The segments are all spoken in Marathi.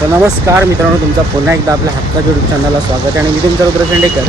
तर नमस्कार मित्रांनो तुमचा पुन्हा एकदा आपल्या हक्काच्या यूट्यूब चॅनलला स्वागत आहे. आणि मी तुमचा रुद्र शेंडेकर.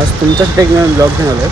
आज तुमच्यासाठी एक नवीन ब्लॉग घेऊन आलो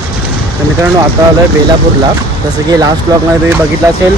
तर मित्रांनो आता आलो आहे बेलापूरला. जसं की लास्ट ब्लॉगमध्ये तुम्ही बघितलं असेल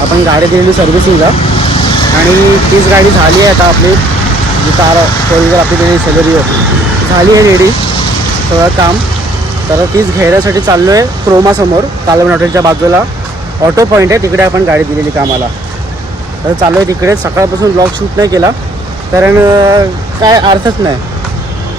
आपण गाडी दिलेली सर्व्हिसिंगला. आणि तीच गाडी झाली आहे आता आपली. जी कार फोर व्हीलर आपली दिलेली होती झाली आहे रेडी सगळं काम. तर तीच घेण्यासाठी चाललो आहे क्रोमासमोर कालवण हॉटेलच्या बाजूला. ऑटो पॉईंट आहे तिकडे आपण गाडी दिलेली कामाला. तर चालू आहे तिकडे. सकाळपासून ब्लॉग शूट नाही केला. कारण काय अर्थच नाही.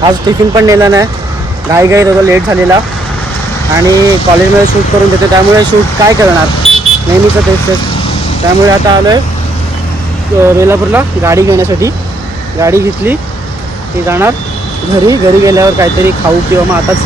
आज टिफिन पण नेला नाही. घाई घाई होतं लेट झालेला. आणि कॉलेजमध्ये शूट करून देतो त्यामुळे शूट काय करणार? नेहमीचं तेच तेच त्यामुळे आता आलो आहे वेलापूरला गाडी घेण्यासाठी. गाडी घेतली ती जाणार. घरी घरी गेल्यावर काहीतरी खाऊ किंवा मग आताच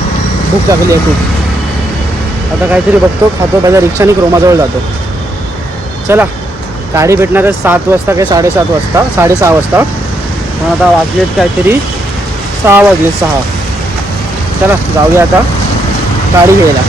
भूक लागली आहे खूप. आता काहीतरी बघतो खातो पहिला रिक्षाने क्रोमाजवळ जातो. चला गाडी भेटणार आहे सात वाजता काही साडेसात वाजता? साडेसहा वाजता. पण आता वाजलेत काहीतरी सहा वाजले सहा. चला जाऊया आता गाडी घ्यायला.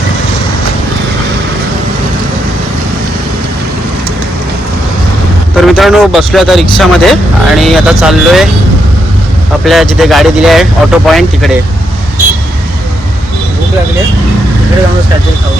तर मित्रांनो बसलो आता रिक्षामध्ये आणि आता चाललो आहे आपल्या जिथे गाडी दिली आहे ऑटो पॉईंट तिकडे भूक लागली आहे. तिकडे जाऊनच काहीतरी खाऊ.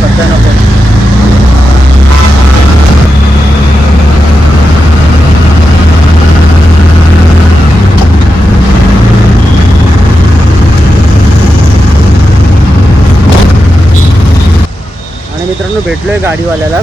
सध्या नको आणि मित्रांनो भेटलो आहे गाडीवाल्याला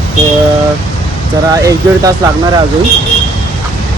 जरा एक दीड तास लागणार आहे अजून.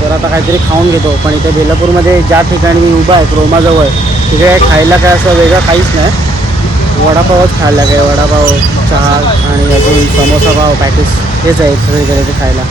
तर आता काहीतरी खाऊन घेतो. पण इथे बेलापूरमध्ये ज्या ठिकाणी मी उभा आहे क्रोमाजवळ तिथे खायला काय असं वेगळं काहीच नाही. वडापावच खायला काय वडापाव चहा आणि अजून समोसा पाव पॅटीस हेच आहे सगळीकडे ते खायला.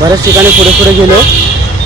बऱ्याच ठिकाणी पुढे पुढे गेलो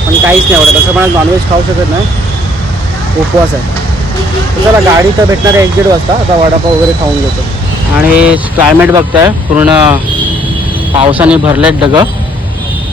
पण काहीच नाही आवडत. असं मला नॉनव्हेज खाऊ शकत नाही. उपवास आहे. चला गाडी तर भेटणार आहे एक दीड वाजता. आता वडापाव वगैरे खाऊन घेतो. आणि क्लायमेट बघताय पूर्ण पावसाने भरलेत डगं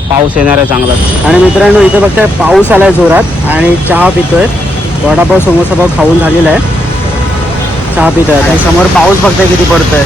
पाऊस येणार आहे चांगलाच आणि मित्रांनो इथे बघताय पाऊस आलाय जोरात आणि चहा पितोय. वडापाव समोसा पाव खाऊन झालेला आहे. चहा पितोय आणि समोर पाऊस बघताय किती पडतोय.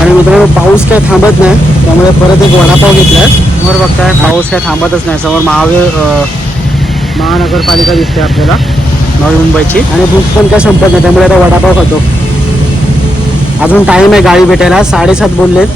आणि मित्रांनो पाऊस काय थांबत नाही त्यामुळे परत एक वडापाव घेतलाय. समोर बघताय पाऊस काय थांबतच नाही. समोर महावीर महानगरपालिका दिसते आपल्याला. नवी मुंबईची. आणि भूक पण काय संपत नाही त्यामुळे आता वडापाव खातो. अजून टाइम आहे गाडी भेटायला. साडेसात बोललेत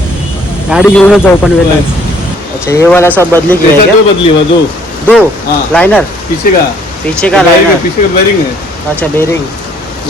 गाडी घेऊनच जाऊ पण वेळ अच्छा ये वाला सब बदली की है क्या? दो बदली हुआ दो. दो? हाँ। लाइनर पीछे का? पीछे का बेरिंग है, लाइनर पीछे का बेरिंग है. अच्छा बेरिंग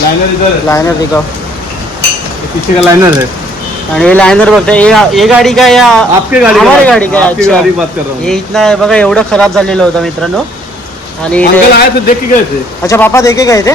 लाइनर इधर है. लाइनर दिखाओ. पीछे का लाइनर है. आणि हे लाइनर बघताय ये ये गाडी का या आपकी गाड़ी का हमारी बात- गाडी का आपकी अच्छा. गाड़ी बात कर रहा हूँ. हे इथनं आहे बघा एवढं खराब झालेलं होतं मित्रांनो. आणि इथे- अंकल आए थे देख के गए थे. अच्छा पापा देखे गए थे?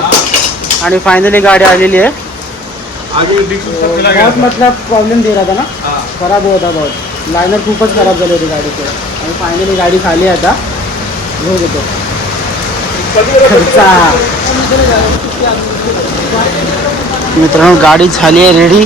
आणि फायनली गाडी आलेली आहे आगे डिक्शन सब मिला गया बहुत था। मतलब प्रॉब्लेम दे रहा था ना? हाँ। खराब होत होता बहुत. लायनर खूपच खराब झाली होती गाडीचे आणि फायनली गाडी खाली आहे आता घेऊ देतो खर्चा. मित्रांनो गाडी झाली आहे रेडी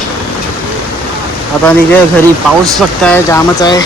आता निघे घरी. पाऊस बघताय जामच आहे.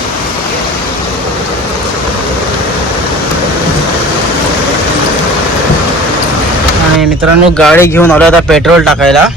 आणि मित्रांनो गाडी घेऊन आलो आता पेट्रोल टाकायला.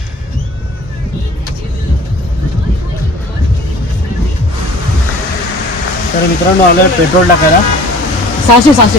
तर मित्रांनो आलोय पेट्रोल टाकायला. सहाशे सहाशे.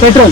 पेट्रोल.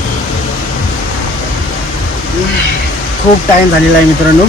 खूप टाइम झालेला आहे मित्रांनो.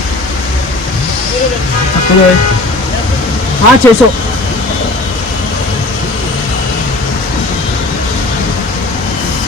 हा छेसो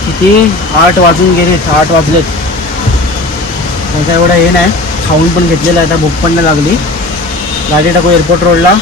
किती? आठ वाजून गेलेत आठ वाजलेत. काय एवढं हे नाही खाऊन पण घेतलेलं आहे आता भूक पण नाही लागली. गाडी टाकू एअरपोर्ट रोडला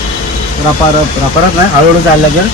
रापा रप रापारच नाही हळूहळू जायला लागेल.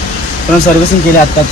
पण सर्व्हिसिंग केली आत्ताच.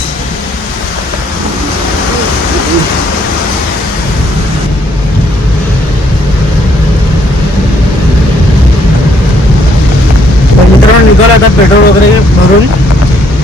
मित्रांनो निघालो आता पेट्रोल वगैरे भरून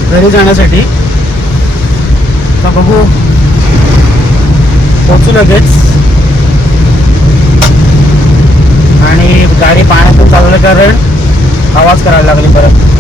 घरी जाण्यासाठी. तर बघू. पोचू लगेच. आणि गाडी पाण्यातून चालवलं कारण आवाज करायला लागली परत.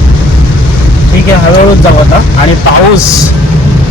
ठीक आहे हळूहळूच जाऊ आता. आणि पाऊस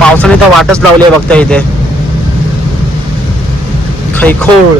पावसाने तर वाटच लावली आहे बघता इथे. खैखोळ.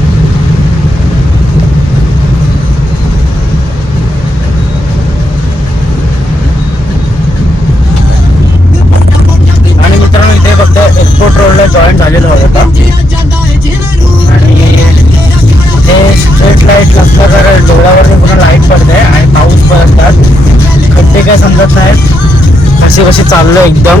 कशी चाललं एकदम.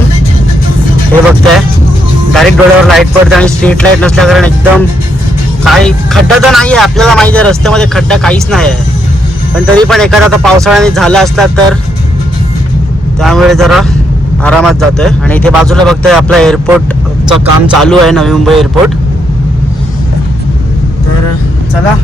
हे बघताय. डायरेक्ट डोळ्यावर लाइट पडते आणि स्ट्रीट लाइट नसल्या कारण एकदम काही खड्डा तर नाही आहे आपल्याला माहिती आहे रस्त्यामध्ये खड्डा काहीच नाही आहे पण तरी पण एखादा आता पावसाळ्याने झाला असला तर त्यामुळे जरा आरामात जातोय. आणि इथे बाजूला बघतोय आपलं एअरपोर्टचं काम चालू आहे नवी मुंबई एअरपोर्ट तर चला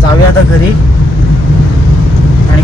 जाऊया आता घरी.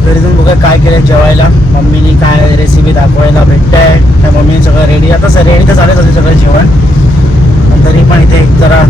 घरी जाऊन बघा काय केलं जेवायला. मम्मीनी काय रेसिपी दाखवायला भेटताय. त्या मम्मीने सगळं रेडी आता सर रेडी तर झालेच असेल सगळं जेवण. पण तरी पण इथे एक जरा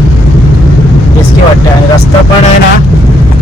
रिस्की वाटते आणि रस्ता पण आहे ना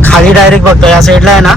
खाली डायरेक्ट बघतो. या साईडला आहे ना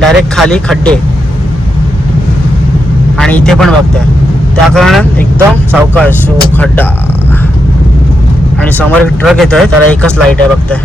डायरेक्ट खाली खड्डे. आणि इथे पण बघतोय. त्या कारण एकदम सावकाश खड्डा. आणि समोर एक ट्रक येतोय. त्याला एकच लाइट आहे बघताय.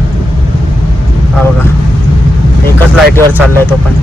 हा बघा. एकच लाईटीवर चाललाय तो पण.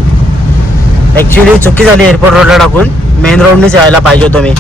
ऍक्च्युली चुकी झाली एअरपोर्ट रोडला टाकून. मेन रोडनेच यायला पाहिजे होतो मी.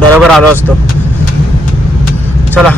बरोबर आलो असतो. चला.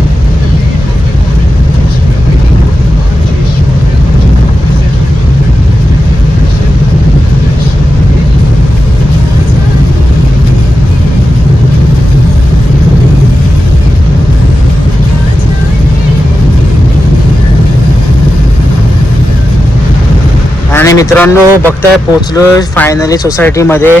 आणि मित्रांनो बघताय पोचलो फायनली सोसायटीमध्ये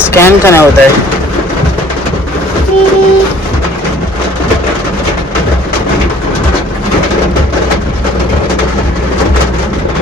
स्कॅन का नाही होत आहे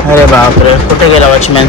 अरे बापरे कुठे गेला वॉचमॅन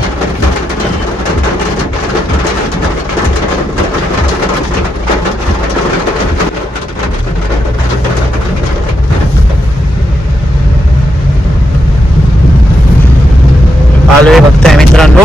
आलोय बघताय मित्रांनो.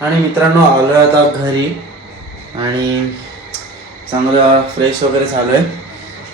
आणि मित्रांनो आलोय आता घरी. आणि चांगलं फ्रेश वगैरे झालोय.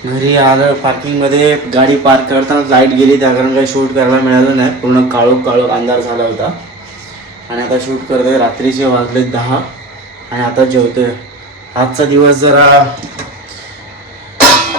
घरी आलं पार्किंगमध्ये गाडी पार्क करताना लाइट गेली त्या कारण काही शूट करायला मिळालं नाही. पूर्ण काळोख काळोख अंधार झाला होता. आणि आता शूट करतोय रात्रीचे वाजले दहा. आणि आता जेवतोय. आजचा दिवस जरा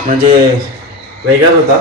म्हणजे वेगळाच होता.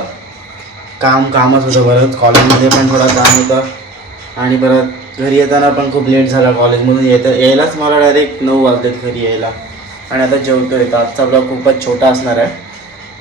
काम कामच होतं बरंच. कॉलेजमध्ये पण थोडा काम होता. आणि परत घरी येताना पण खूप लेट झाला कॉलेजमधून येता यायलाच मला डायरेक्ट नऊ वाजलेत घरी यायला. आणि आता जेवतो तर आजचा ब्लॉग खूपच छोटा असणार आहे.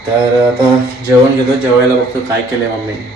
तर आता जेवण घेतो. जेवायला बघतो काय केलं आहे मम्मीने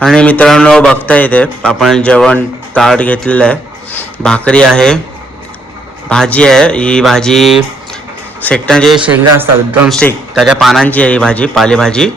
आणि मित्रांनो बघता येते आपण जेवण ताट घेतलेलं आहे. भाकरी आहे. भाजी आहे. ही भाजी शेकटांचे शेंगा असतात. ड्रमस्टिक त्याच्या पानांची आहे ही भाजी पालेभाजी.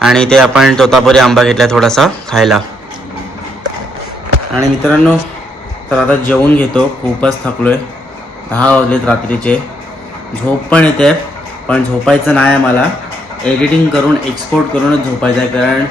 आणि ते आपण तोतापुरी आंबा घेतला थोडासा खायला. आणि मित्रांनो तर आता जेवून घेतो. खूपच थकलो आहे दहा वाजलेत रात्रीचे. झोप पण येते पण झोपायचं नाही आहे मला एडिटिंग करून एक्सपोर्ट करूनच झोपायचं आहे कारण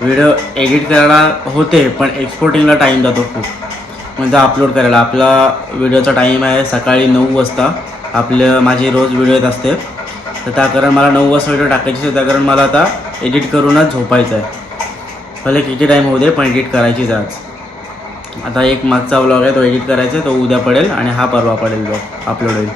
व्हिडिओ एडिट करायला होते पण एक्सपोर्टिंगला टाईम जातो खूप. म्हणजे अपलोड करायला. आपला व्हिडिओचा टाईम आहे सकाळी नऊ वाजता. आपलं माझी रोज व्हिडिओ येत असते. तर त्या कारण मला नऊ वाजता व्हिडिओ टाकायची आहे त्या कारण मला आता एडिट करूनच झोपायचं आहे. भले किती टाईम होऊ दे पण एडिट करायचीच आज. आता एक मागचा व्लॉग आहे तो एडिट करायचा आहे तो उद्या पडेल आणि हा परवा पडेल ब्लॉग अपलोड होईल.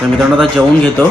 तर मित्रांनो आता जेवून घेतो.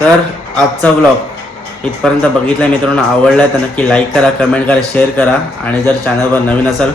तर आजचा व्लॉग इथपर्यंत बघितला मित्रांनो आवडला तर नक्की लाईक करा कमेंट करा शेअर करा आणि जर चॅनलवर नवीन असाल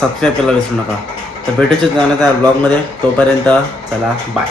सबस्क्राईब करायला विसरू नका. तर भेटूच जाण्याचा ब्लॉगमध्ये तोपर्यंत चला बाय